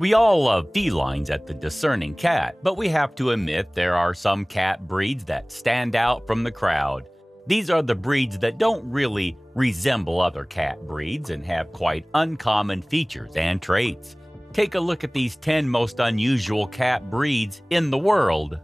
We all love felines at the discerning cat, but we have to admit there are some cat breeds that stand out from the crowd. These are the breeds that don't really resemble other cat breeds and have quite uncommon features and traits. Take a look at these 10 most unusual cat breeds in the world.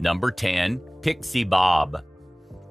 Number 10. Pixie Bob.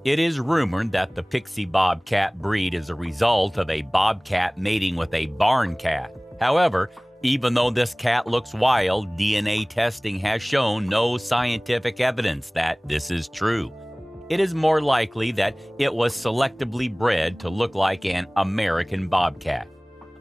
It is rumored that the Pixie Bobcat breed is a result of a bobcat mating with a barn cat. However, even though this cat looks wild, DNA testing has shown no scientific evidence that this is true. It is more likely that it was selectively bred to look like an American bobcat.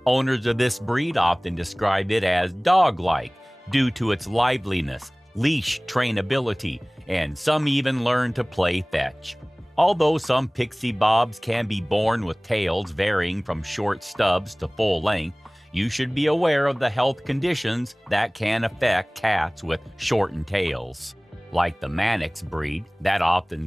Owners of this breed often describe it as dog like due to its liveliness, leash trainability, and some even learn to play fetch. Although some pixie bobs can be born with tails varying from short stubs to full length, you should be aware of the health conditions that can affect cats with shortened tails. Like the Manx breed, that often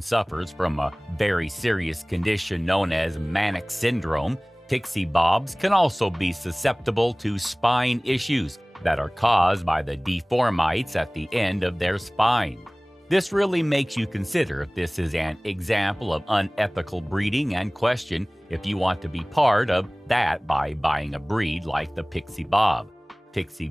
suffers from a very serious condition known as Manx syndrome, pixie bobs can also be susceptible to spine issues that are caused by the deformites at the end of their spine. This really makes you consider if this is an example of unethical breeding and question if you want to be part of that by buying a breed like the Pixie Bob. Pixie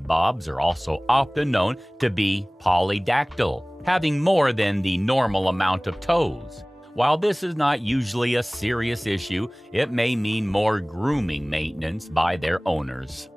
Bobs are also often known to be polydactyl, having more than the normal amount of toes. While this is not usually a serious issue, it may mean more grooming maintenance by their owners.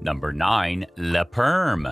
Number 9. Le Perm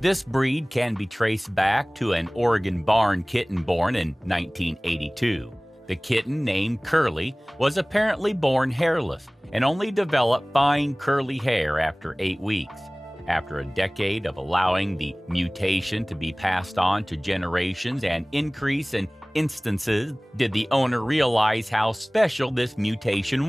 this breed can be traced back to an Oregon barn kitten born in 1982. The kitten, named Curly, was apparently born hairless and only developed fine curly hair after eight weeks. After a decade of allowing the mutation to be passed on to generations and increase in instances, did the owner realize how special this mutation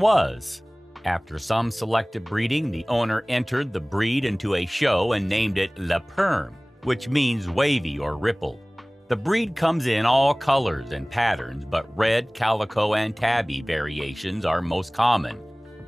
was. After some selective breeding, the owner entered the breed into a show and named it Le Perm, which means wavy or ripple. The breed comes in all colors and patterns, but red, calico, and tabby variations are most common.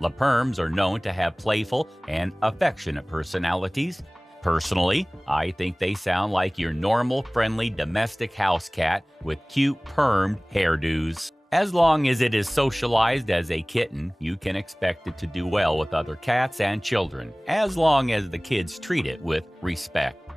Le Perms are known to have playful and affectionate personalities. Personally, I think they sound like your normal, friendly domestic house cat with cute permed hairdos. As long as it is socialized as a kitten, you can expect it to do well with other cats and children, as long as the kids treat it with respect.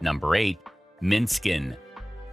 Number 8. Minskin.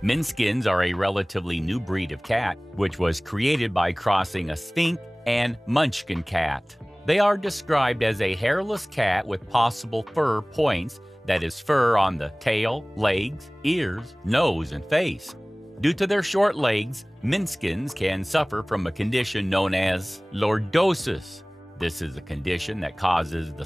Minskins are a relatively new breed of cat, which was created by crossing a skink and munchkin cat. They are described as a hairless cat with possible fur points, that is, fur on the tail, legs, ears, nose, and face. Due to their short legs, Minskins can suffer from a condition known as lordosis. This is a condition that causes the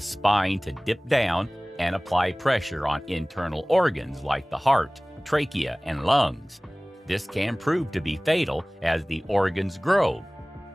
spine to dip down and apply pressure on internal organs like the heart, trachea, and lungs. This can prove to be fatal as the organs grow.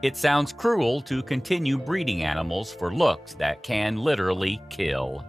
It sounds cruel to continue breeding animals for looks that can literally kill.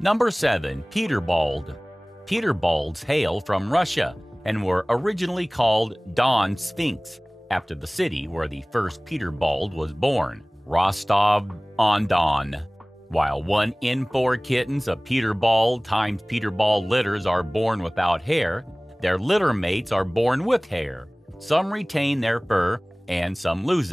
Number 7. Peterbald. Peterbalds hail from Russia and were originally called Don Sphynx, after the city where the first Peter Peterbald was born, Rostov-on-Don. While one in four kittens of Peter Peterbald times Peter Peterbald litters are born without hair, their litter mates are born with hair. Some retain their fur and some lose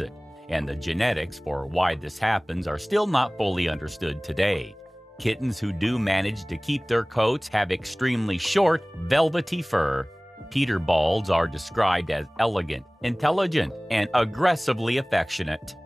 it, and the genetics for why this happens are still not fully understood today. Kittens who do manage to keep their coats have extremely short, velvety fur Peterbalds are described as elegant, intelligent, and aggressively affectionate.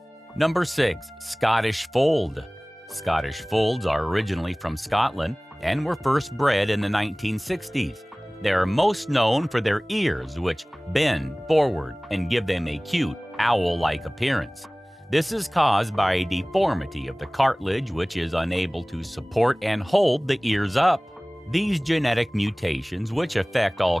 Number 6. Scottish Fold Scottish Folds are originally from Scotland and were first bred in the 1960s. They are most known for their ears, which bend forward and give them a cute, owl like appearance. This is caused by a deformity of the cartilage, which is unable to support and hold the ears up. These genetic mutations, which affect all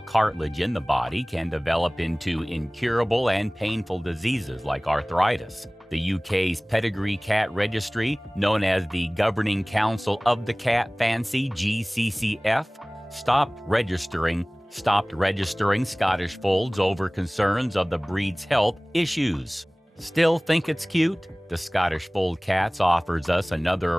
cartilage in the body, can develop into incurable and painful diseases like arthritis. The UK's Pedigree Cat Registry, known as the Governing Council of the Cat Fancy GCCF, stopped registering stopped registering Scottish Folds over concerns of the breed's health issues. Still think it's cute? The Scottish Fold Cats offers us another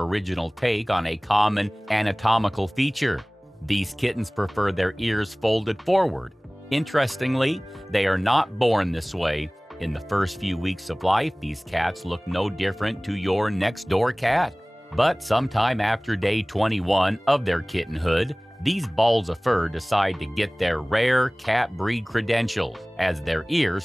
original take on a common anatomical feature. These kittens prefer their ears folded forward. Interestingly, they are not born this way. In the first few weeks of life, these cats look no different to your next door cat. But sometime after day 21 of their kittenhood, these balls of fur decide to get their rare cat breed credentials as their ears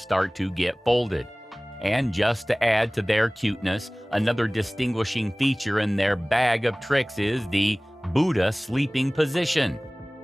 start to get folded. And just to add to their cuteness, another distinguishing feature in their bag of tricks is the Buddha sleeping position.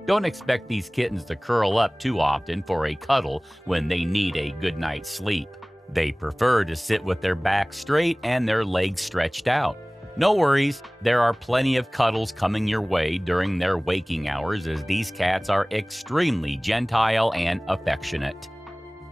Don't expect these kittens to curl up too often for a cuddle when they need a good night's sleep. They prefer to sit with their back straight and their legs stretched out. No worries, there are plenty of cuddles coming your way during their waking hours as these cats are extremely gentile and affectionate.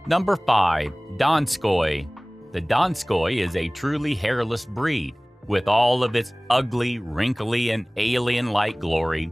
Number 5. Donskoy The Donskoy is a truly hairless breed, with all of its ugly, wrinkly, and alien like glory.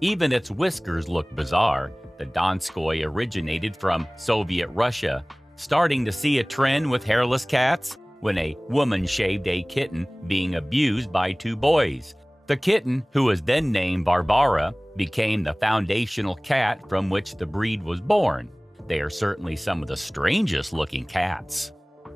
Even its whiskers look bizarre. The Donskoi originated from Soviet Russia. Starting to see a trend with hairless cats? when a woman shaved a kitten being abused by two boys. The kitten, who was then named Varvara, became the foundational cat from which the breed was born. They are certainly some of the strangest looking cats.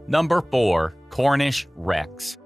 Number 4. Cornish Rex.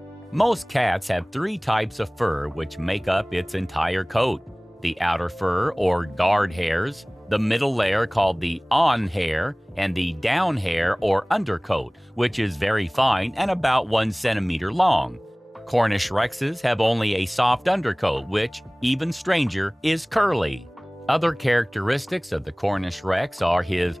Most cats have three types of fur which make up its entire coat the outer fur or guard hairs, the middle layer called the awn hair, and the down hair or undercoat, which is very fine and about 1 centimeter long. Cornish Rexes have only a soft undercoat, which, even stranger, is curly. Other characteristics of the Cornish Rex are his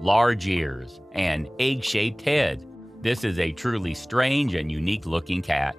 large ears and egg shaped head. This is a truly strange and unique looking cat.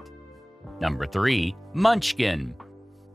Number 3. Munchkin.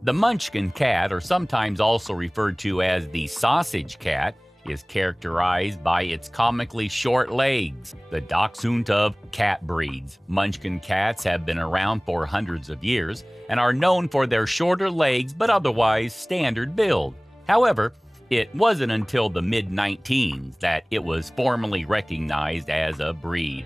The Munchkin cat, or sometimes also referred to as the sausage cat, is characterized by its comically short legs, the dachshund of cat breeds. Munchkin cats have been around for hundreds of years and are known for their shorter legs but otherwise standard build. However, it wasn't until the mid 19s that it was formally recognized as a breed.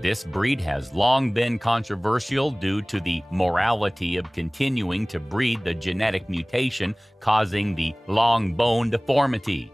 This breed has long been controversial due to the morality of continuing to breed the genetic mutation causing the long bone deformity.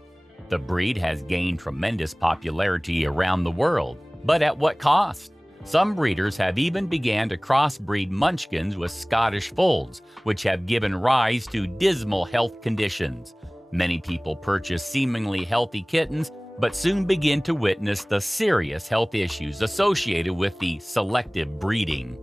The breed has gained tremendous popularity around the world, but at what cost? Some breeders have even began to crossbreed munchkins with Scottish folds, which have given rise to dismal health conditions. Many people purchase seemingly healthy kittens but soon begin to witness the serious health issues associated with the selective breeding.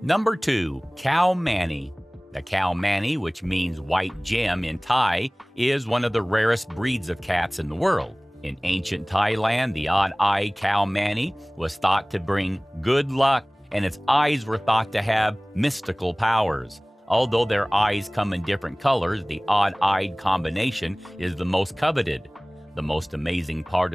Number 2. Khao Manee The Khao Manee, which means white gem in Thai, is one of the rarest breeds of cats in the world. In ancient Thailand, the odd-eyed Khao Manee was thought to bring good luck, and its eyes were thought to have mystical powers. Although their eyes come in different colors, the odd-eyed combination is the most coveted. The most amazing part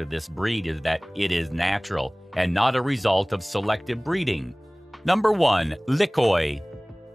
of this breed is that it is natural and not a result of selective breeding. Number 1. Lykoi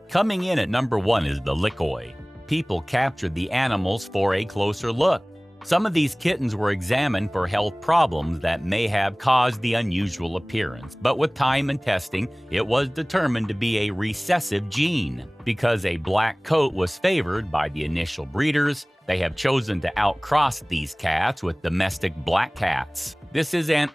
Coming in at number 1 is the Lykoi. People captured the animals for a closer look. Some of these kittens were examined for health problems that may have caused the unusual appearance, but with time and testing, it was determined to be a recessive gene. Because a black coat was favored by the initial breeders, they have chosen to outcross these cats with domestic black cats. This is an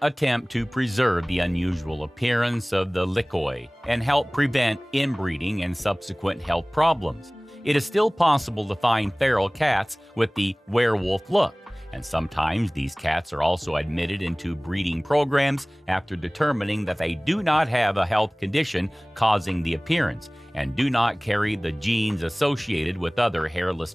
attempt to preserve the unusual appearance of the Lykoi and help prevent inbreeding and subsequent health problems. It is still possible to find feral cats with the werewolf look, and sometimes these cats are also admitted into breeding programs after determining that they do not have a health condition causing the appearance and do not carry the genes associated with other hairless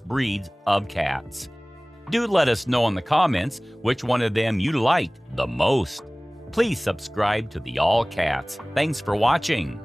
breeds of cats. Do let us know in the comments which one of them you liked the most. Please subscribe to the All Cats. Thanks for watching.